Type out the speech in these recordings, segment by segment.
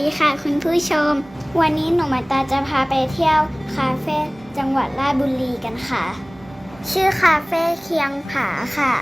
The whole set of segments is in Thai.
ดีค่ะคุณผู้ชม วันนี้หนูมาตาจะพาไปเที่ยวคาเฟ่จังหวัดราชบุรีกันค่ะ ชื่อคาเฟ่เคียงผาค่ะ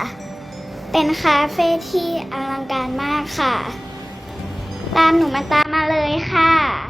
เป็นคาเฟ่ที่อลังการมากค่ะ ตามหนูมาตามมาเลยค่ะ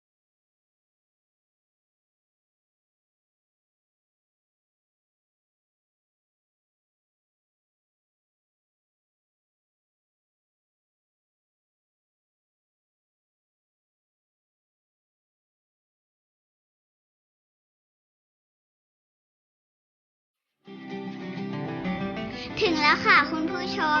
ถึงแล้วค่ะคุณผู้ชม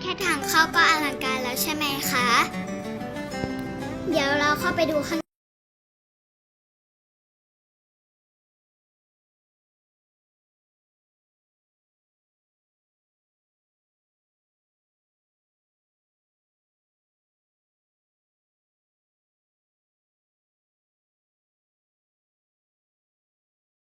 แค่ทางเข้าก็อลังการแล้วใช่ไหมคะ เดี๋ยวเราเข้าไปดูข้าง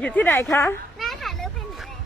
อยู่ที่ไหนคะหน้าถ่ายรูปให้หนูเลย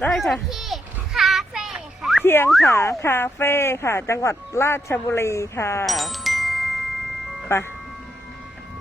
ได้ค่ะ ที่คาเฟ่ค่ะเทียงผาคาเฟ่ค่ะ จังหวัดราชบุรีค่ะไป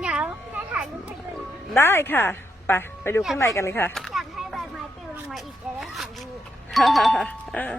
เดี๋ยวแม่ถ่ายรูปให้ดูนะได้ค่ะไปไปดูข้างในกันเลยค่ะ อยากให้ใบไม้ปลิวลงมาอีกจะได้ถ่ายรูปเออ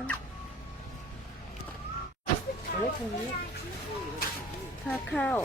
ค่าข้าว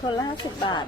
คนละห้าสิบบาท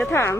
จะถาม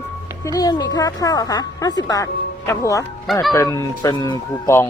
ที่นี่ยังมีค่าข้าวเหรอคะห้าสิบบาทกับหัว ไม่เป็นเป็นคูปอง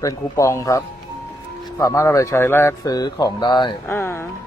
เป็นคูปองครับ สามารถเอาไปใช้แลกซื้อของได้ อ่า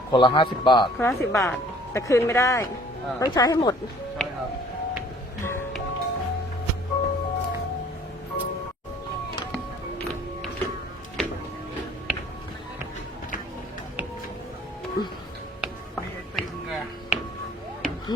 คนละห้าสิบบาท คนละสิบบาท แต่คืนไม่ได้อ่าต้องใช้ให้หมด ใช่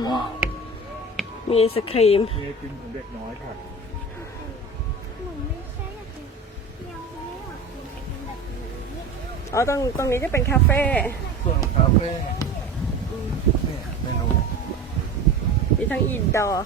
ว้าวมีไอศครีม มีไอติมของเด็กน้อยค่ะหนูไม่ใช่อยากกินยังไม่อยากกินไอติมแบบนี้อ๋อตรงตรงนี้จะเป็นคาเฟ่ส่วนของคาเฟ่นี่เมนูมีทั้งอินดอร์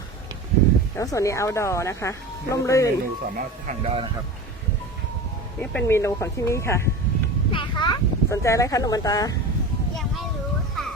แล้วส่วนนี้เอาดอร์นะคะร่มรื่นเมนูสามารถทานได้นะครับ นี่เป็นเมนูของที่นี่ค่ะ ไหนคะ สนใจอะไรคะหนุ่มมันตา ยังไม่รู้ค่ะ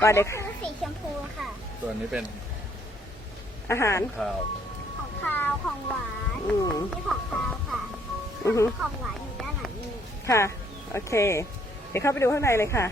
ปลาเด็กคือสีชมพูค่ะ ส่วนนี้เป็นอาหารข้าวของคาวของหวานอืมนี่ของคาวค่ะอือฮึของหวานอยู่ด้านหลังนี่ค่ะ โอเค เดี๋ยวเข้าไปดูข้างในเลยค่ะ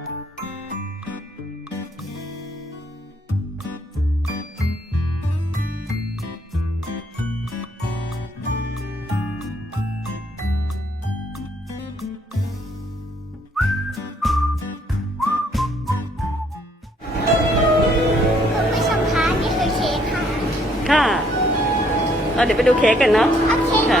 เราเดี๋ยวไปดูเค้กกันเนาะโอเคค่ะ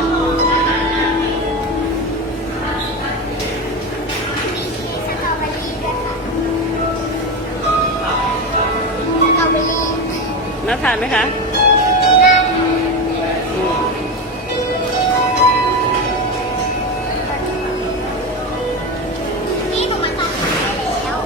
มีเค้กสตรอเบอรี่ด้วยค่ะสตรอเบอรี่น่าทานไหมคะน่าอืมนี่หนูมาตัดให้แล้ว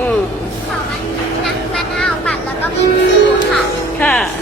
อืมสองอันน้ำมะนาวปั่นแล้วก็พิมพ์ซูค่ะค่ะมา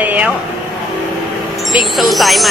แล้ว บิงซูสายไหม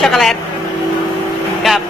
ช็อกโกแลต กับ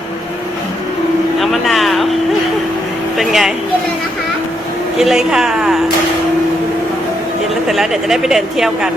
น้ำมะนาวไง กินเลยนะคะ กินเลยค่ะ กินแล้วเสร็จแล้วเดี๋ยวจะได้ไปเดินเที่ยวกัน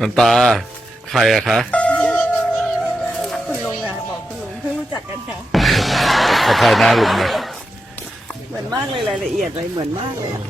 มันตา ใครอะคะ คุณลุงอะบอกคุณลุงเพิ่งรู้จักกันค่ะขอถ่ายหน้าลุงหน่อยเหมือนมากเลยรายละเอียดเลยเหมือนมากเลยอะ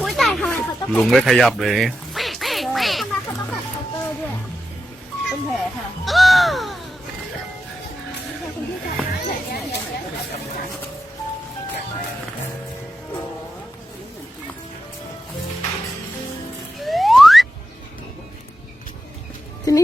ผู้จ่ายทำไมเขาต้องลุงไม่ขยับเลยทำไมเขาต้องตัดเคาน์เตอร์ด้วยเป็นแผลค่ะ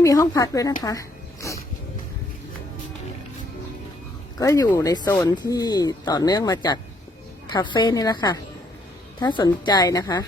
มีห้องพักด้วยนะคะ ก็อยู่ในโซนที่ต่อเนื่องมาจากคาเฟ่นี่แหละค่ะ ถ้าสนใจนะคะ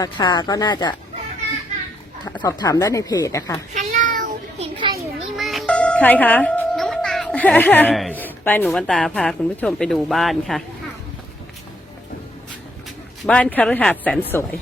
ราคาก็น่าจะสอบถามได้ในเพจนะคะฮัลโหลเห็นใครอยู่นี่ไหมใครคะน้องมาตายไปหนูวันตาพาคุณผู้ชมไปดูบ้านค่ะค่ะบ้านคฤหาสน์แสนสวย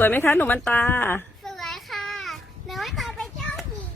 วยไหมคะหนูมันตา สวยค่ะน้องมาตายไปเจ้าหญิง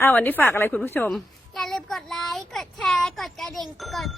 อ้าววันนี้ฝากอะไรคุณผู้ชม อย่าลืมกดไลค์ กดแชร์ กดกระดิ่ง กด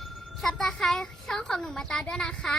ซับสไครต์ช่องของหนูมาตาด้วยนะคะ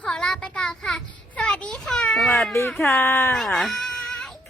ขอลาไปก่อนค่ะ สวัสดีค่ะ สวัสดีค่ะ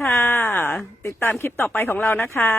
ค่ะ ติดตามคลิปต่อไปของเรานะคะ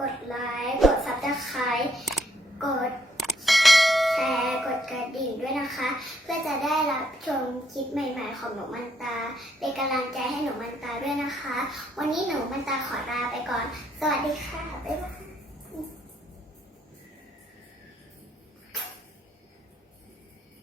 กดไลค์ กดซับสไคร ได้รับชมคลิปใหม่ๆ ของหนูมันตา เป็นกำลังใจให้หนูมันตาด้วยนะคะ วันนี้หนูมันตาขอลาไปก่อน สวัสดีค่ะ บ๊ายบาย